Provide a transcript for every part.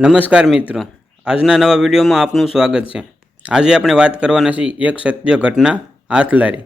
નમસ્કાર મિત્રો. આજના નવા વિડીયોમાં આપનું સ્વાગત છે. આજે આપણે વાત કરવાના છીએ એક સત્ય ઘટના હાથલારી.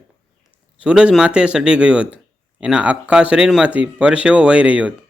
સૂરજ માથે ચઢી ગયો હતો. એના આખા શરીરમાંથી પરસેવો વહી રહ્યો હતો.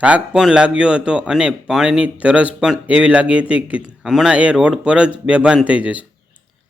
થાક પણ લાગ્યો હતો અને પાણીની તરસ પણ એવી લાગી હતી કે હમણાં એ રોડ પર જ બેભાન થઈ જશે.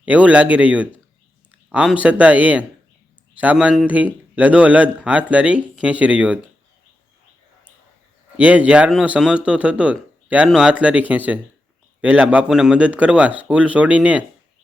એવું લાગી રહ્યું હતું. આમ છતાં એ સામાનથી લદોલદ હાથ લારી ખેંચી રહ્યો હતો. એ જ્યારનો સમજતો થતો ત્યારનો હાથ લારી ખેંચે. પહેલાં બાપુને મદદ કરવા સ્કૂલ છોડીને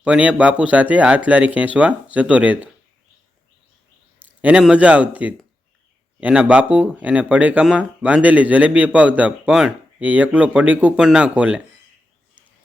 પણ એ બાપુ સાથે હાથ લારી ખેંચવા જતો રહેતો. એને મજા આવતી એના બાપુ એને પડીકામાં બાંધેલી જલેબી અપાવતા પણ એ એકલો પડીકું પણ ના ખોલે.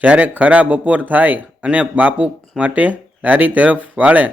જ્યારે ખરા બપોર થાય અને બાપુ માટે લારી તરફ વાળે,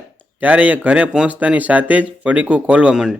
ત્યારે એ ઘરે પહોંચતાની સાથે જ પડીકું ખોલવા માંડે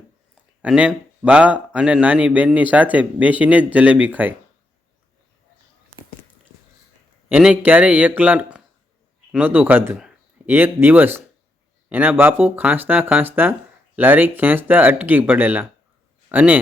અને બા અને નાની બેનની સાથે બેસીને જ જલેબી ખાય. એને ક્યારેય એકલા નહોતું ખાધું. એક દિવસ એના બાપુ ખાંસતા ખાંસતા લારી ખેંચતા અટકી પડેલા અને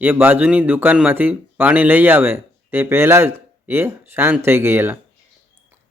એ બાજુની દુકાનમાંથી પાણી લઈ આવે તે પહેલાં જ એ શાંત થઈ ગયેલા.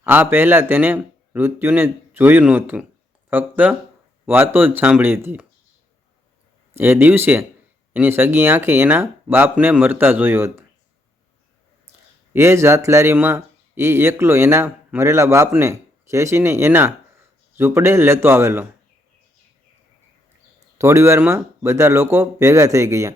આ પહેલાં તેને મૃત્યુને જોયું નહોતું, ફક્ત વાતો જ સાંભળી હતી. એ દિવસે એની સગી આંખે એના બાપને મરતા જોયો હતો. એ જ હાથલારીમાં એ એકલો એના મરેલા બાપને ખેંચીને એના ઝૂંપડે લેતો આવેલો. થોડીવારમાં બધા લોકો ભેગા થઈ ગયા.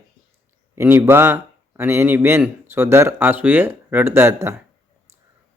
એની બા અને એની બેન સોધાર આંસુએ રડતા હતા.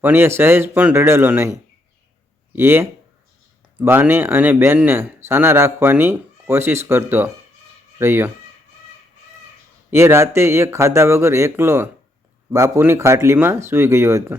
પણ એ સહેજ પણ રડેલો નહીં. એ બાને અને બેનને સાના રાખવાની કોશિશ કરતો રહ્યો. એ રાતે એ ખાધા વગર એકલો બાપુની ખાટલીમાં સૂઈ ગયો હતો.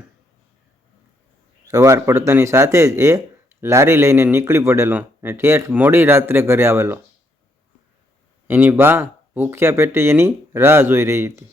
સવાર પડતાની સાથે જ એ લારી લઈને નીકળી પડેલો અને ઠેઠ મોડી રાત્રે ઘરે આવેલો. એની બા ભૂખ્યા પેટે એની રાહ જોઈ રહી હતી.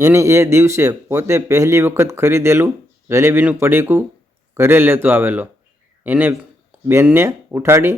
એની એ દિવસે પોતે પહેલી વખત ખરીદેલું જલેબીનું પડીકું ઘરે લેતો આવેલો. એને બેનને ઉઠાડી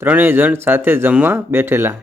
ત્રણેય જણ સાથે જમવા બેઠેલા.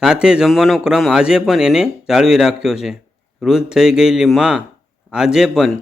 સાથે જમવાનો ક્રમ આજે પણ એને જાળવી રાખ્યો છે. વૃદ્ધ થઈ ગયેલી માં આજે પણ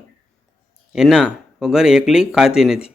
એના વગર એકલી ખાતી નથી.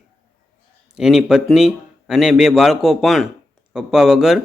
એની પત્ની અને બે બાળકો પણ પપ્પા વગર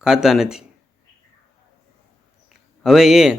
ખાતા નથી. હવે એ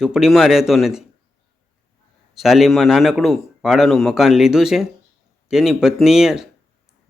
ઝૂંપડીમાં રહેતો નથી. શાલીમાં નાનકડું ભાડાનું મકાન લીધું છે. તેની પત્નીએ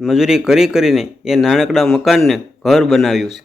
મજૂરી કરી કરીને એ નાનકડા મકાનને ઘર બનાવ્યું છે.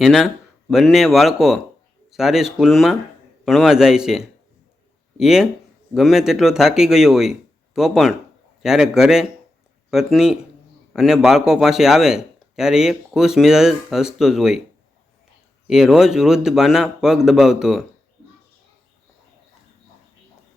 એના બંને બાળકો સારી સ્કૂલમાં ભણવા જાય છે. એ ગમે તેટલો થાકી ગયો હોય, તો પણ જ્યારે ઘરે પત્ની અને બાળકો પાસે આવે, ત્યારે એ ખુશ મિજાજ હસતો જ હોય. એ રોજ વૃદ્ધ બાના પગ દબાવતો.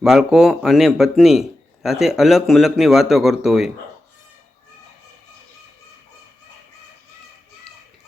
બાળકો અને પત્ની સાથે અલગ મલકની વાતો કરતો હોય.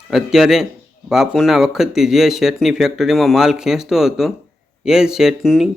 અત્યારે બાપુના વખતથી જે શેઠની ફેક્ટરીમાં માલ ખેંચતો હતો એ શેઠની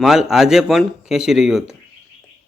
માલ આજે પણ ખેંચી રહ્યો હતો.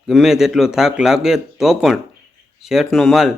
ગમે તેટલો થાક લાગે તો પણ શેઠનો માલ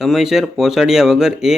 સમયસર પહોંચાડ્યા વગર એ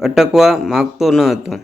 અટકવા માગતો ન હતો.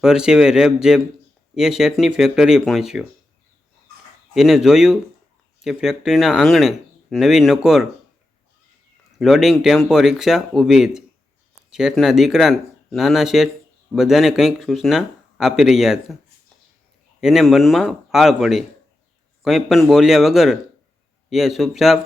પરસેવે રેબજેબ એ શેઠની ફેક્ટરીએ પહોંચ્યો. એને જોયું કે ફેક્ટરીના આંગણે નવી નકોર લોડિંગ ટેમ્પો રિક્ષા ઊભી હતી. શેઠના દીકરા નાના શેઠ બધાને કંઈક સૂચના આપી રહ્યા હતા. એને મનમાં ફાળ પડી. કંઈ પણ બોલ્યા વગર એ ચૂપચાપ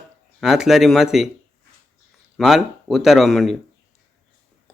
હાથલારીમાંથી માલ ઉતારવા માંડ્યો.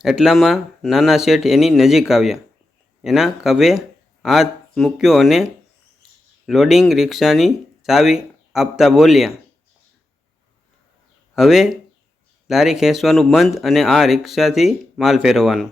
એટલામાં નાના શેઠ એની નજીક આવ્યા. એના કબે હાથ મૂક્યો અને લોડિંગ રિક્ષાની ચાવી આપતા બોલ્યા, હવે લારી ખેંચવાનું બંધ અને આ રિક્ષાથી માલ ફેરવવાનો.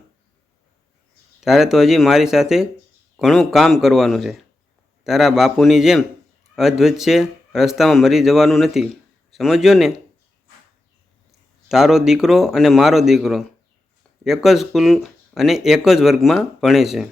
તારે તો હજી મારી સાથે ઘણું કામ કરવાનું છે. તારા બાપુની જેમ અધવચ્ચે રસ્તામાં મરી જવાનું નથી. સમજ્યો ને? તારો દીકરો અને મારો દીકરો એક જ સ્કૂલ અને એક જ વર્ગમાં ભણે છે.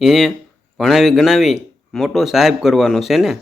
એને ભણાવી ગણાવી મોટો સાહેબ કરવાનો છે ને?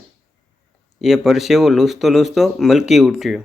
એ પરસેવો લૂસતો લૂસતો મલકી ઉઠ્યો.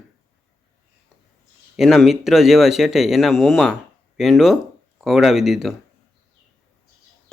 એના મિત્ર જેવા શેઠે એના મોંમાં પેંડો ખવડાવી દીધો.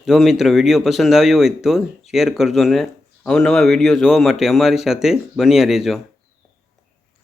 જો મિત્રો વીડિયો પસંદ આવ્યો હોય તો શેર કરજો ને અવનવા વીડિયો જોવા માટે અમારી સાથે બન્યા રહેજો.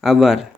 આભાર.